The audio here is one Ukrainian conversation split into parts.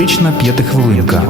Терапевтична п'ятихвилинка.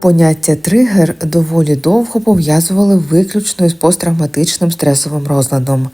Поняття тригер доволі довго пов'язували виключно із посттравматичним стресовим розладом.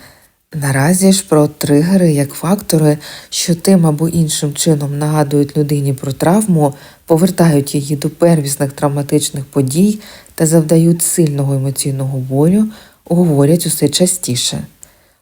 Наразі ж про тригери як фактори, що тим або іншим чином нагадують людині про травму, повертають її до первісних травматичних подій та завдають сильного емоційного болю, говорять усе частіше.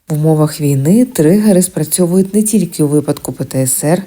В умовах війни тригери спрацьовують не тільки у випадку ПТСР,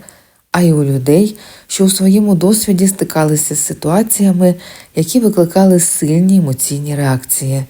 а й у людей, що у своєму досвіді стикалися з ситуаціями, які викликали сильні емоційні реакції.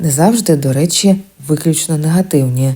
Не завжди, до речі, виключно негативні.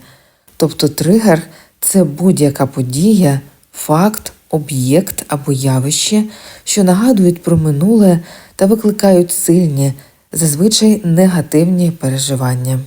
Тобто тригер це будь-яка подія, факт, об'єкт або явище, що нагадують про минуле та викликають сильні, зазвичай негативні переживання.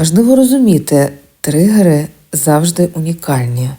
Важливо розуміти, тригери завжди унікальні.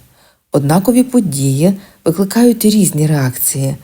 Однакові події викликають різні реакції,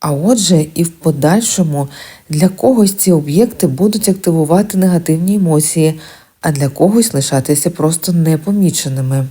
а отже, і в подальшому для когось ці об'єкти будуть активувати негативні емоції, а для когось лишатися просто непоміченими.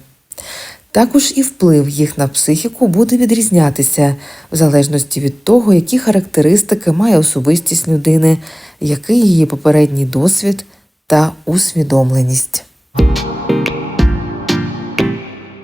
Також і вплив їх на психіку буде відрізнятися в залежності від того, які характеристики має особистість людини, який її попередній досвід та усвідомленість.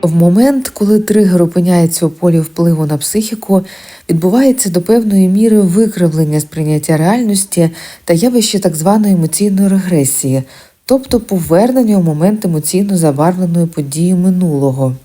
В момент, коли тригер опиняється у полі впливу на психіку, відбувається до певної міри викривлення сприйняття реальності та явище так званої емоційної регресії, тобто повернення у момент емоційно забарвленої події минулого.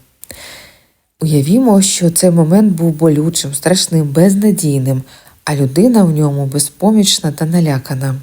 Уявімо, що цей момент був болючим, страшним, безнадійним, а людина в ньому безпомічна та налякана.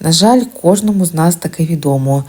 На жаль, кожному з нас таке відомо.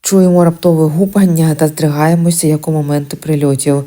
Чуємо раптове гупання та здригаємося, як у моменти прильотів.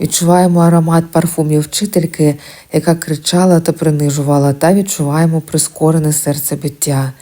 Відчуваємо аромат парфумів вчительки, яка кричала та принижувала, та відчуваємо прискорене серцебиття.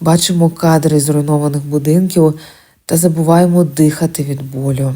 Бачимо кадри зруйнованих будинків та забуваємо дихати від болю.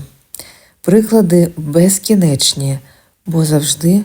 Приклади безкінечні, бо завжди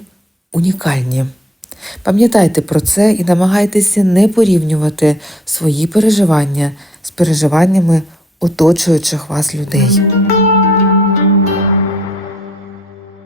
унікальні. Пам'ятайте про це і намагайтеся не порівнювати свої переживання з переживаннями оточуючих вас людей.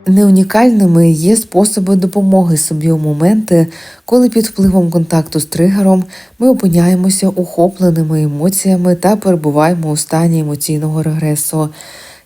Неунікальними є способи допомоги собі у моменти, коли під впливом контакту з тригером ми опиняємося ухопленими емоціями та перебуваємо у стані емоційного регресу.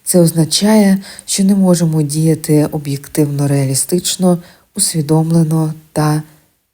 Це означає, що не можемо діяти об'єктивно реалістично, усвідомлено та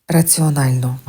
раціонально.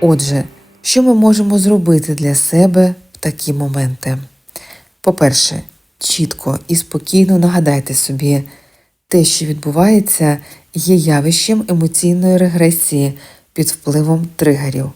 Отже, що ми можемо зробити для себе в такі моменти? По-перше, чітко і спокійно нагадайте собі, те, що відбувається, є явищем емоційної регресії під впливом тригерів.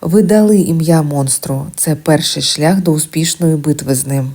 Ви дали ім'я монстру, це перший шлях до успішної битви з ним.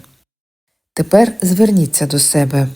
Тепер зверніться до себе.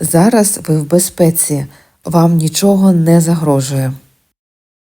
Зараз ви в безпеці, вам нічого не загрожує.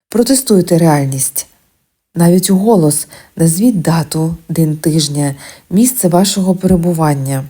Протестуйте реальність. Навіть у голос назвіть дату, день тижня, місце вашого перебування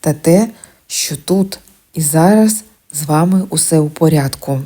та те, що тут і зараз з вами усе у порядку.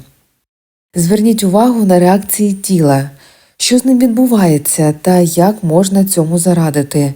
Зверніть увагу на реакції тіла, що з ним відбувається та як можна цьому зарадити,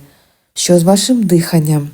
що з вашим диханням,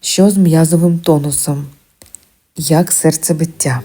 що з м'язовим тонусом, як серцебиття.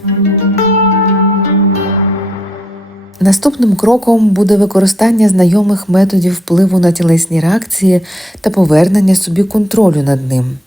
Наступним кроком буде використання знайомих методів впливу на тілесні реакції та повернення собі контролю над ним.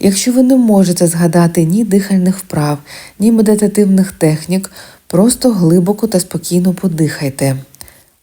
Якщо ви не можете згадати ні дихальних вправ, ні медитативних технік, просто глибоко та спокійно подихайте,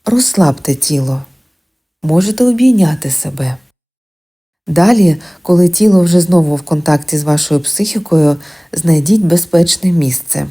розслабте тіло, можете обійняти себе. Далі, коли тіло вже знову в контакті з вашою психікою, знайдіть безпечне місце.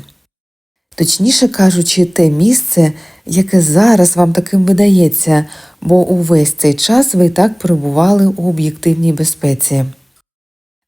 Точніше кажучи, те місце, яке зараз вам таким видається, бо увесь цей час ви і так перебували у об'єктивній безпеці.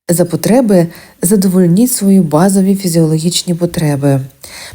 За потреби задовольніть свої базові фізіологічні потреби.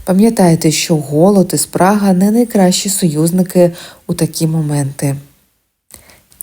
Пам'ятайте, що голод і спрага не найкращі союзники у такі моменти.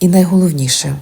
І найголовніше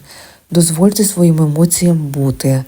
дозвольте своїм емоціям бути.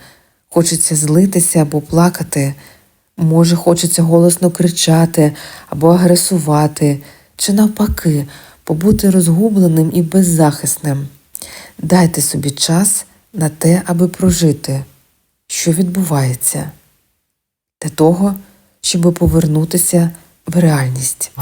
Хочеться злитися або плакати. Може, хочеться голосно кричати або агресувати, чи навпаки, побути розгубленим і беззахисним. Дайте собі час на те, аби прожити, що відбувається, для того, щоб повернутися в реальність.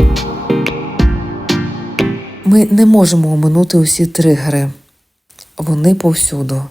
Ми не можемо оминути усі тригери, вони повсюду.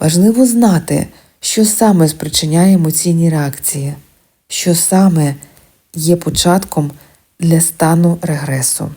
Важливо знати, що саме спричиняє емоційні реакції, що саме є початком для стану регресу,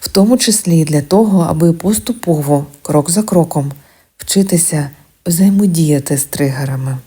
в тому числі для того, аби поступово, крок за кроком, вчитися взаємодіяти з тригерами,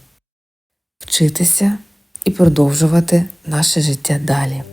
вчитися і продовжувати наше життя далі.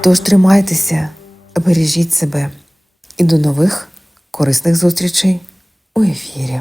Тож тримайтеся, бережіть себе і до нових корисних зустрічей у ефірі.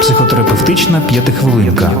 Психотерапевтична п'ятихвилинка.